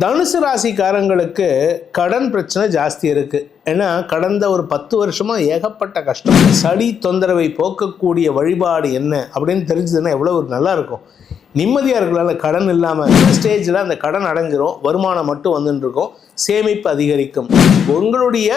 தனுசு ராசிக்காரங்களுக்கு கடன் பிரச்சனை ஜாஸ்தி இருக்குது ஏன்னா கடந்த ஒரு பத்து வருஷமாக ஏகப்பட்ட கஷ்டம். சளி தொந்தரவை போக்கக்கூடிய வழிபாடு என்ன அப்படின்னு தெரிஞ்சதுன்னா எவ்வளோ ஒரு நல்லா இருக்கும். நிம்மதியாக இருக்கலாம்ல கடன் இல்லாமல் ஸ்டேஜில் அந்த கடன் அடைஞ்சிரும். வருமானம் மட்டும் வந்துட்டுருக்கோம் சேமிப்பு அதிகரிக்கும். உங்களுடைய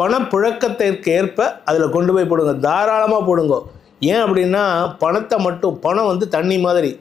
பணப்புழக்கத்திற்கு ஏற்ப அதில் கொண்டு போய் போடுங்க. தாராளமாக போடுங்க. ஏன் அப்படின்னா பணத்தை மட்டும் பணம் வந்து தண்ணி மாதிரி.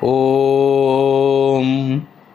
ஓம்.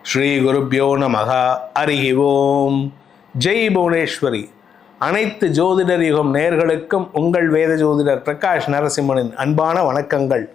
ஸ்ரீ குருப்பியோ நமக ஹரிஹி ஓம். ஜெய் புவனேஸ்வரி. அனைத்து ஜோதிடர் யுகம் நேர்களுக்கும் உங்கள் வேத ஜோதிடர் பிரகாஷ் நரசிம்மனின் அன்பான வணக்கங்கள்.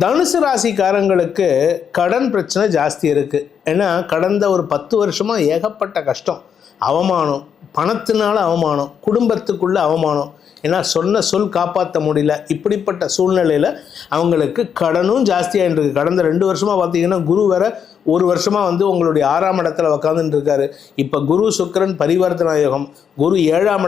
தனுசு ராசிக்காரங்களுக்கு கடன் பிரச்சனை ஜாஸ்தி இருக்குது ஏன்னா கடந்த ஒரு பத்து வருஷமாக ஏகப்பட்ட கஷ்டம். அவமானம். பணத்தினால அவமானம். குடும்பத்துக்குள்ள அவமானம். ஏன்னா சொன்ன சொல் காப்பாற்ற முடியல. இப்படிப்பட்ட சூழ்நிலையில் அவங்களுக்கு கடனும் ஜாஸ்தியாக இருக்குது கடந்த ரெண்டு வருஷமாக பார்த்தீங்கன்னா குரு வேற ஒரு வருஷமாக வந்து உங்களுடைய ஆறாம் இடத்துல உக்காந்துட்டு இருக்காரு. இப்போ குரு சுக்கரன் பரிவர்த்தனா யோகம். குரு ஏழாம்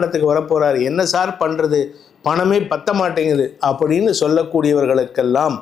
இடத்துக்கு வரப்போகிறார் என்ன சார் பண்ணுறது பணமே பத்த மாட்டேங்குது அப்படின்னு சொல்லக்கூடியவர்களுக்கெல்லாம்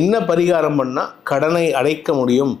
என்ன பரிகாரம் பண்ணால் கடனை அடைக்க முடியும்.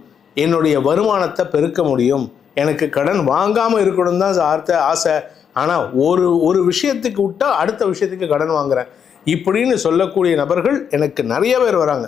என்னுடைய வருமானத்தை பெருக்க முடியும். எனக்கு கடன் வாங்காமல் இருக்கணும் தான் ஆர்த்த ஆசை. ஆனால் ஒரு ஒரு விஷயத்துக்கு விட்டால் அடுத்த விஷயத்துக்கு கடன் வாங்குறேன். இப்படின்னு சொல்லக்கூடிய நபர்கள் எனக்கு நிறைய பேர் வராங்க.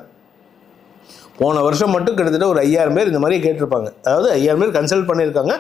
போன வருஷம் மட்டும் கிட்டத்தட்ட ஒரு ஐயாயிரம் பேர் இந்த மாதிரி கேட்டிருப்பாங்க. அதாவது ஐயாயிரம் பேர் கன்சல்ட் பண்ணியிருக்காங்க.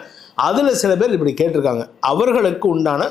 அதில் சில பேர் இப்படி கேட்டிருக்காங்க. அவர்களுக்கு உண்டான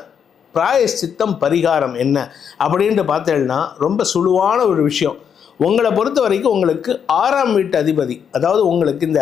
பிராயஷ்சித்தம் பரிகாரம் என்ன அப்படின்ட்டு பார்த்தேன்னா ரொம்ப சுழுவான ஒரு விஷயம். உங்களை பொறுத்த வரைக்கும் உங்களுக்கு ஆறாம் வீட்டு அதிபதி அதாவது உங்களுக்கு இந்த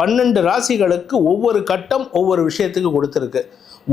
பன்னெண்டு ராசிகளுக்கு ஒவ்வொரு கட்டம் ஒவ்வொரு விஷயத்துக்கு கொடுத்துருக்கு.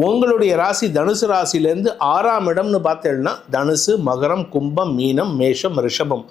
உங்களுடைய ராசி தனுசு ராசியிலேருந்து ஆறாம் இடம்னு பார்த்தேன்னா தனுசு மகரம் கும்பம் மீனம் மேஷம் ரிஷபம்.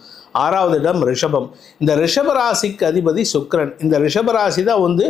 ஆறாவது இடம் ரிஷபம். இந்த ரிஷப ராசிக்கு அதிபதி சுக்ரன் இந்த ரிஷப ராசி தான் வந்து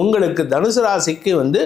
உங்களுக்கு தனுசு ராசிக்கு வந்து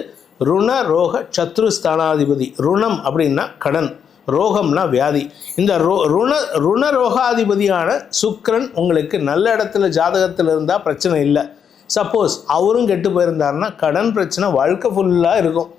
ருண ரோக சத்ரு ஸ்தானாதிபதி. ருணம் அப்படின்னா கடன் ரோகம்னா வியாதி. இந்த ரோ ருண ருண ரோகாதிபதியான சுக்கிரன் உங்களுக்கு நல்ல இடத்துல ஜாதகத்தில் இருந்தால் பிரச்சனை இல்லை. சப்போஸ் அவரும் கெட்டு போயிருந்தாருன்னா கடன் பிரச்சனை வாழ்க்கை ஃபுல்லாக இருக்கும்.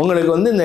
உங்களுக்கு வந்து இந்த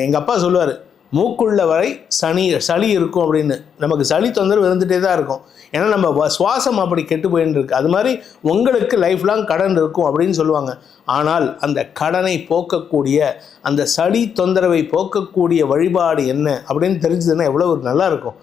எங்கள் அப்பா சொல்லுவார் மூக்குள்ள வரை சனி சளி இருக்கும் அப்படின்னு. நமக்கு சளி தொந்தரவு இருந்துகிட்டே தான் இருக்கும். ஏன்னா நம்ம வ- சுவாசம் அப்படி கெட்டு போயின்னு இருக்கு. அது மாதிரி உங்களுக்கு லைஃப் லாங் கடன் இருக்கும் அப்படின்னு சொல்லுவாங்க. ஆனால் அந்த கடனை போக்கக்கூடிய அந்த சளி தொந்தரவை போக்கக்கூடிய வழிபாடு என்ன அப்படின்னு தெரிஞ்சதுன்னா எவ்வளோ ஒரு நல்லா இருக்கும்.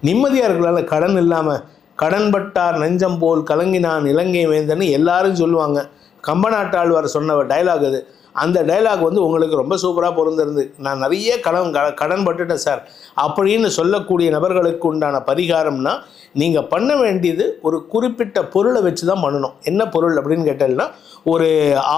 நிம்மதியாக இருக்கலாம்ல. கடன் இல்லாமல் கடன்பட்டார் நெஞ்சம் போல் கலங்கினான் இலங்கை வேந்தன்னு எல்லாரும் சொல்லுவாங்க. கம்பநாட்டாழ்வார் சொன்ன டைலாக் அது. அந்த டைலாக் வந்து உங்களுக்கு ரொம்ப சூப்பராக பொருந்திருந்து. நான் நிறைய கடன் கடன் பட்டுட்டேன் சார் அப்படின்னு சொல்லக்கூடிய நபர்களுக்கு உண்டான பரிகாரம்னா நீங்கள் பண்ண வேண்டியது ஒரு குறிப்பிட்ட பொருளை வச்சு தான் பண்ணணும். என்ன பொருள் அப்படின்னு கேட்டால்னா ஒரு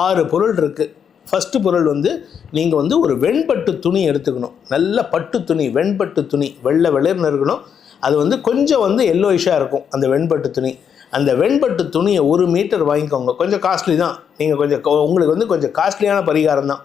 ஆறு பொருள் இருக்குது ஃபஸ்ட்டு பொருள் வந்து நீங்கள் வந்து ஒரு வெண்பட்டு துணி எடுத்துக்கணும். நல்ல பட்டு துணி வெண்பட்டு துணி வெள்ளை வெளிர்னு இருக்கணும். அது வந்து கொஞ்சம் வந்து எல்லோயிஷாக இருக்கும் அந்த வெண்பட்டு துணி. அந்த வெண்பட்டு துணியை ஒரு மீட்டர் வாங்கிக்கோங்க. கொஞ்சம் காஸ்ட்லி தான். நீங்கள் கொஞ்சம் கொ- உங்களுக்கு வந்து கொஞ்சம் காஸ்ட்லியான பரிகாரம் தான்.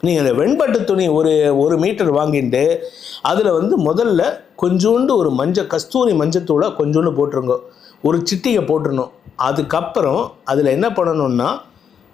நீங்கள் அந்த வெண்பட்டு துணி ஒரு ஒரு மீட்டர் வாங்கிட்டு அதில் வந்து முதல்ல கொஞ்சோண்டு ஒரு மஞ்சள் கஸ்தூரி மஞ்சத்தூளை கொஞ்சோண்டு போட்டுருங்க. ஒரு சிட்டிகை போட்டுருணும் அதுக்கப்புறம் அதில் என்ன பண்ணணும்னா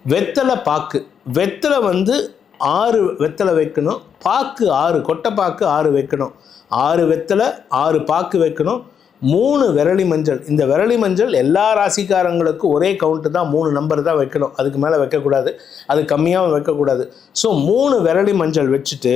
வெத்தலை பாக்கு. வெத்தலை வந்து ஆறு வெத்தலை வைக்கணும். பாக்கு ஆறு கொட்டை பாக்கு ஆறு வைக்கணும். ஆறு வெத்தலை ஆறு பாக்கு வைக்கணும். மூணு விரலி மஞ்சள். இந்த விரலி மஞ்சள் எல்லா ராசிக்காரங்களுக்கும் ஒரே கவுண்ட்டு தான் மூணு நம்பர் தான் வைக்கணும். அதுக்கு மேலே வைக்கக்கூடாது. அது கம்மியாகவும் வைக்கக்கூடாது. ஸோ மூணு விரலி மஞ்சள் வச்சுட்டு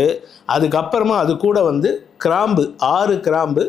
அதுக்கப்புறமா அது கூட வந்து கிராம்பு ஆறு கிராம்பு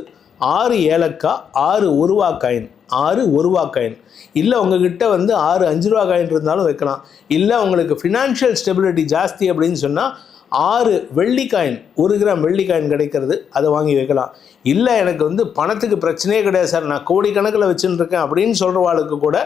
ஆறு ஏலக்காய் ஆறு உருவா காயின் ஆறு ஒருவா காயின் இல்லை உங்ககிட்ட வந்து ஆறு அஞ்சு ரூபா காயின் இருந்தாலும் வைக்கலாம். இல்லை உங்களுக்கு ஃபினான்ஷியல் ஸ்டெபிலிட்டி ஜாஸ்தி அப்படின்னு சொன்னால் ஆறு வெள்ளி காயின் ஒரு கிராம் வெள்ளி காயின் கிடைக்கிறது அதை வாங்கி வைக்கலாம். இல்லை எனக்கு வந்து பணத்துக்கு பிரச்சனையே கிடையாது சார். நான் கோடிக்கணக்கில் வச்சுன்னு இருக்கேன் அப்படின்னு சொல்கிறவாளுக்கு கூட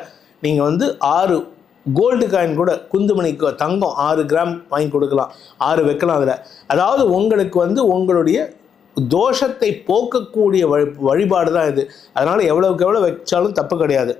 நீங்கள் வந்து ஆறு கோல்டு காயின் கூட குந்துமணி தங்கம் ஆறு கிராம் வாங்கி கொடுக்கலாம். ஆறு வைக்கலாம் அதில். அதாவது உங்களுக்கு வந்து உங்களுடைய தோஷத்தை போக்கக்கூடிய வழி வழிபாடு தான் இது. அதனால் எவ்வளோக்கு எவ்வளோ வச்சாலும் தப்பு கிடையாது.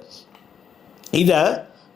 இதை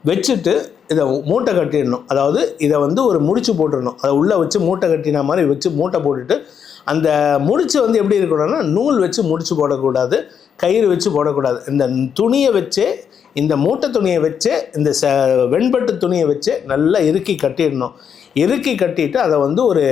வச்சுட்டு இதை மூட்டை கட்டிடணும். அதாவது இதை வந்து ஒரு முடிச்சு போட்டுடணும். அதை உள்ளே வச்சு மூட்டை கட்டின மாதிரி வச்சு மூட்டை போட்டுட்டு அந்த முடிச்சு வந்து எப்படி இருக்கணும்னா நூல் வச்சு முடிச்சு போடக்கூடாது கயிறு வச்சு போடக்கூடாது. இந்த துணியை வச்சே இந்த மூட்டை துணியை வச்சே இந்த ச வெண்பட்டு துணியை வச்சே நல்லா இறுக்கி கட்டிடணும். இறுக்கி கட்டிட்டு அதை வந்து ஒரு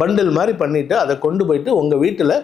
பண்டில் மாதிரி பண்ணிவிட்டு அதை கொண்டு போயிட்டு உங்கள் வீட்டில்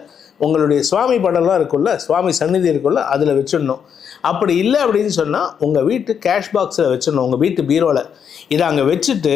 உங்களுடைய சுவாமி படம்லாம் இருக்குல்ல சுவாமி சந்நிதி இருக்குல்ல அதில் வச்சிடணும். அப்படி இல்லை அப்படின்னு சொன்னால் உங்கள் வீட்டு கேஷ் பாக்ஸில் வச்சிடணும் உங்கள் வீட்டு பீரோவில் இதை அங்கே வச்சுட்டு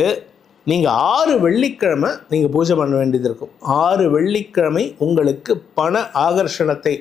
நீங்கள் ஆறு வெள்ளிக்கிழமை நீங்கள் பூஜை பண்ண வேண்டியது இருக்கும். ஆறு வெள்ளிக்கிழமை உங்களுக்கு பண ஆகர்ஷணத்தை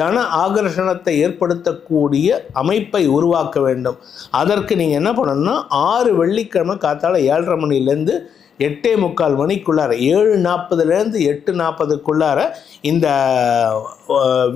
தன ஆகர்ஷணத்தை ஏற்படுத்தக்கூடிய அமைப்பை உருவாக்க வேண்டும். அதற்கு நீங்கள் என்ன பண்ணணும்னா ஆறு வெள்ளிக்கிழமை காத்தால ஏழரை மணிலேருந்து எட்டே முக்கால் மணிக்குள்ளார ஏழு நாற்பதுலேருந்து எட்டு நாற்பதுக்குள்ளார இந்த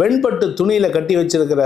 வெண்பட்டு துணியில் கட்டி வச்சிருக்கிற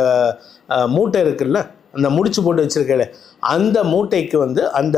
மூட்டை இருக்குல்ல அந்த முடிச்சு போட்டு வச்சுருக்கல அந்த மூட்டைக்கு வந்து அந்த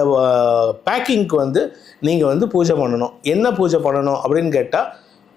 பேக்கிங்க்கு வந்து நீங்கள் வந்து பூஜை பண்ணணும். என்ன பூஜை பண்ணணும் அப்படின்னு கேட்டால்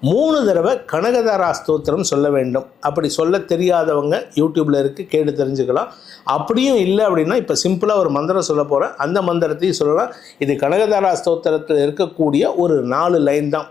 மூணு தடவை கனகதாரா ஸ்தோத்திரம் சொல்ல வேண்டும். அப்படி சொல்ல தெரியாதவங்க யூடியூப்பில் இருக்குது கேட்டு தெரிஞ்சுக்கலாம். அப்படியும் இல்லை அப்படின்னா இப்போ சிம்பிளாக ஒரு மந்திரம் சொல்ல போகிறேன் அந்த மந்திரத்தையும் சொல்லலாம். இது கனகதாரா ஸ்தோத்திரத்தில் இருக்கக்கூடிய ஒரு நாலு லைன் தான்.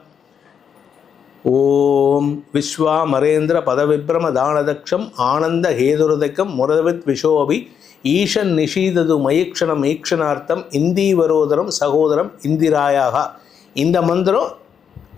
ஓம் விஸ்வா மரேந்திர பதவிப்ரம தானதக்ஷம் ஆனந்த ஹேதுரதக்கம் முரதவித் விஷோபி ஈஷன் நிஷீதது மயக்ஷணம் ஈக்ஷணார்த்தம் இந்தீவரோதரம் சகோதரம் இந்திராயாக. இந்த மந்திரம்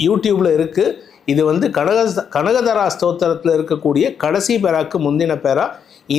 யூடியூப்பில் இருக்குது இது வந்து கனக கனகதரா ஸ்தோத்திரத்தில் இருக்கக்கூடிய கடைசி பேராக்கு முந்தின பேரா.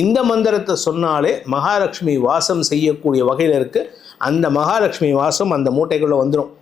இந்த மந்திரத்தை சொன்னாலே மகாலட்சுமி வாசம் செய்யக்கூடிய வகையில் இருக்குது அந்த மகாலட்சுமி வாசம் அந்த மூட்டைக்குள்ளே வந்துடும்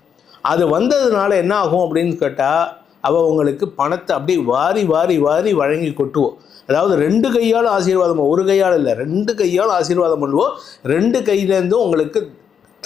அது வந்ததுனால என்ன ஆகும் அப்படின்னு கேட்டால் அவள் உங்களுக்கு பணத்தை அப்படியே வாரி வாரி வாரி வழங்கி கொட்டுவோம். அதாவது ரெண்டு கையால் ஆசீர்வாதம் ஒரு கையால் இல்லை ரெண்டு கையால் ஆசீர்வாதம் பண்ணுவோம். ரெண்டு கையிலேருந்தும் உங்களுக்கு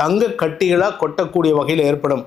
தங்க கட்டிகளாக கொட்டக்கூடிய வகையில் ஏற்படும்.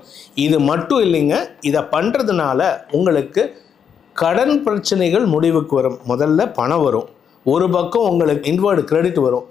இது மட்டும் இல்லைங்க இதை பண்ணுறதுனால உங்களுக்கு கடன் பிரச்சனைகள் முடிவுக்கு வரும். முதல்ல பணம் வரும். ஒரு பக்கம் உங்களுக்கு இன்வர்டு கிரெடிட் வரும்.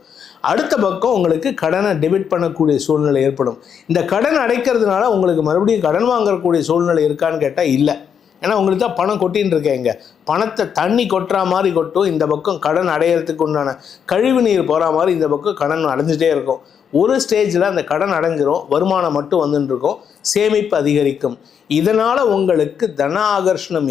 அடுத்த பக்கம் உங்களுக்கு கடனை டெபிட் பண்ணக்கூடிய சூழ்நிலை ஏற்படும். இந்த கடன் அடைக்கிறதுனால உங்களுக்கு மறுபடியும் கடன் வாங்கக்கூடிய சூழ்நிலை இருக்கான்னு கேட்டால் இல்லை. ஏன்னா உங்களுக்கு தான் பணம் கொட்டின்னு இருக்கேங்க. பணத்தை தண்ணி கொட்டுற மாதிரி கொட்டும். இந்த பக்கம் கடன் அடையிறதுக்கு உண்டான கழிவு நீர் போகிற மாதிரி இந்த பக்கம் கடன் அடைஞ்சிட்டே இருக்கும். ஒரு ஸ்டேஜில் அந்த கடன் அடைஞ்சிரும் வருமானம் மட்டும் வந்துட்டு இருக்கும் சேமிப்பு அதிகரிக்கும். இதனால் உங்களுக்கு தன ஆகர்ஷணம்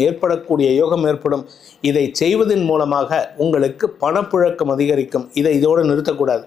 ஏற்படக்கூடிய யோகம் ஏற்படும். இதை செய்வதன் மூலமாக உங்களுக்கு பணப்புழக்கம் அதிகரிக்கும். இதை இதோடு நிறுத்தக்கூடாது.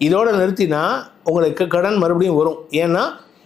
இதோடு நிறுத்தினா உங்களுக்கு கடன் மறுபடியும் வரும். ஏன்னா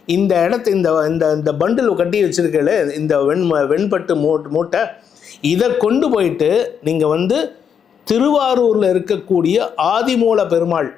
இந்த இடத்த இந்த இந்த இந்த பண்டில் கட்டி வச்சுருக்கல இந்த வெண் வெண்பட்டு மூட் மூட்டை இதை கொண்டு போயிட்டு நீங்கள் வந்து திருவாரூரில் இருக்கக்கூடிய ஆதிமூல பெருமாள்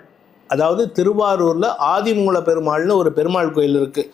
அதாவது திருவாரூரில் ஆதிமூல பெருமாள்னு ஒரு பெருமாள் கோயில் இருக்குது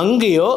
அங்கேயோ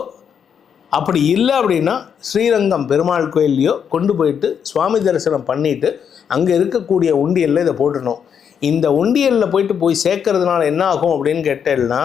அப்படி இல்லை அப்படின்னா ஸ்ரீரங்கம் பெருமாள் கோயில்லையோ கொண்டு போயிட்டு சுவாமி தரிசனம் பண்ணிவிட்டு அங்கே இருக்கக்கூடிய உண்டியலில் இதை போட்டுடணும். இந்த உண்டியலில் போயிட்டு போய் சேர்க்கறதுனால என்ன ஆகும் அப்படின்னு கேட்டேன்னா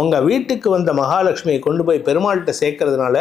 உங்கள் வீட்டுக்கு வந்த மகாலட்சுமியை கொண்டு போய் பெருமாள்கிட்ட சேர்க்கறதுனால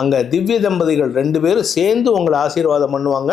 அங்கே திவ்ய தம்பதிகள் ரெண்டு பேரும் சேர்ந்து உங்களை ஆசீர்வாதம் பண்ணுவாங்க.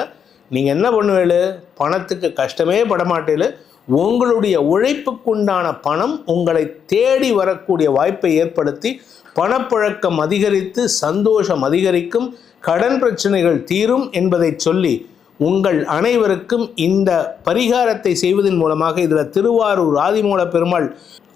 நீங்கள் என்ன பண்ணுவேலு? பணத்துக்கு கஷ்டமே படமாட்டேலு உங்களுடைய உழைப்புக்குண்டான பணம் உங்களை தேடி வரக்கூடிய வாய்ப்பை ஏற்படுத்தி பணப்புழக்கம் அதிகரித்து சந்தோஷம் அதிகரிக்கும் கடன் பிரச்சனைகள் தீரும் என்பதை சொல்லி உங்கள் அனைவருக்கும் இந்த பரிகாரத்தை செய்வதன் மூலமாக இதில் திருவாரூர் ஆதிமூல பெருமாள்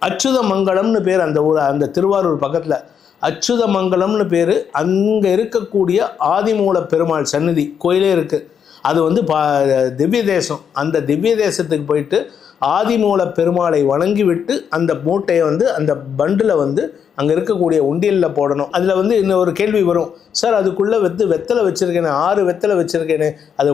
அச்சுத மங்கலம்னு பேர் அந்த ஊர் அந்த திருவாரூர் பக்கத்தில் அச்சுத மங்கலம்னு பேர் அங்கே இருக்கக்கூடிய ஆதிமூல பெருமாள் சந்நிதி கோயிலே இருக்குது அது வந்து பா திவ்ய தேசம். அந்த திவ்ய தேசத்துக்கு போயிட்டு ஆதிமூல பெருமாளை வணங்கிவிட்டு அந்த மூட்டையை வந்து அந்த பண்டில் வந்து அங்கே இருக்கக்கூடிய உண்டியலில் போடணும். அதில் வந்து இன்னொரு கேள்வி வரும். சார் அதுக்குள்ளே வந்து வெத்தலை வச்சுருக்கேனே ஆறு வெத்தலை வச்சுருக்கேனே அது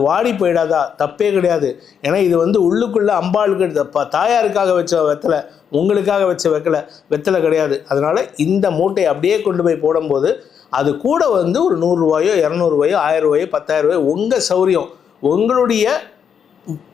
வாடி போயிடாதா? தப்பே கிடையாது. ஏன்னா இது வந்து உள்ளுக்குள்ளே அம்பாளுக்கு ப- தாயாருக்காக வச்ச வெத்தலை உங்களுக்காக வச்ச வெக்கலை வெத்தலை கிடையாது. அதனால் இந்த மூட்டையை அப்படியே கொண்டு போய் போடும்போது அது கூட வந்து ஒரு நூறுரூவாயோ இரநூறுவாயோ ஆயிரம் ரூபாயோ பத்தாயிரம் ரூபாயோ உங்கள் சௌரியம் உங்களுடைய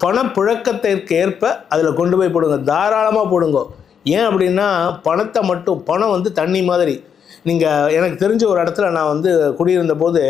பணப்புழக்கத்திற்கு ஏற்ப அதில் கொண்டு போய் போடுங்க. தாராளமாக போடுங்க. ஏன் அப்படின்னா பணத்தை மட்டும் பணம் வந்து தண்ணி மாதிரி. நீங்கள் எனக்கு தெரிஞ்ச ஒரு இடத்துல நான் வந்து குடியிருந்த போது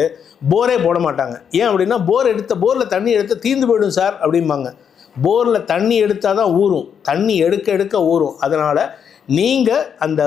போரே போட மாட்டாங்க. ஏன் அப்படின்னா போர் எடுத்த போரில் தண்ணி எடுத்து தீர்ந்து போயிடும் சார் அப்படிம்பாங்க. போரில் தண்ணி எடுத்தால் தான் ஊறும். தண்ணி எடுக்க எடுக்க ஊறும். அதனால் நீங்கள் அந்த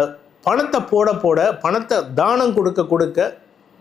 பணத்தை போட போட பணத்தை தானம் கொடுக்க கொடுக்க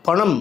பணம்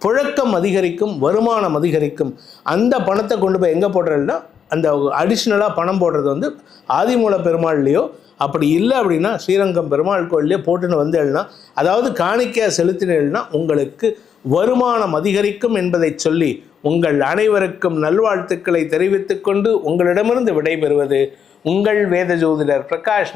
புழக்கம் அதிகரிக்கும் வருமானம் அதிகரிக்கும். அந்த பணத்தை கொண்டு போய் எங்கே போடுறதுன்னா அந்த அடிஷ்னலாக பணம் போடுறது வந்து ஆதிமூல பெருமாள்லேயோ அப்படி இல்லை அப்படின்னா ஸ்ரீரங்கம் பெருமாள் கோயிலே போட்டுன்னு வந்தேன்னா அதாவது காணிக்கையா செலுத்தினேன்னா உங்களுக்கு வருமானம் அதிகரிக்கும் என்பதை சொல்லி உங்கள் அனைவருக்கும் நல்வாழ்த்துக்களை தெரிவித்துக்கொண்டு உங்களிடமிருந்து விடைபெறுவது உங்கள் வேத ஜோதிடர் பிரகாஷ்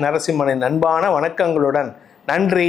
நரசிம்மனின் அன்பான வணக்கங்களுடன் நன்றி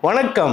வணக்கம்.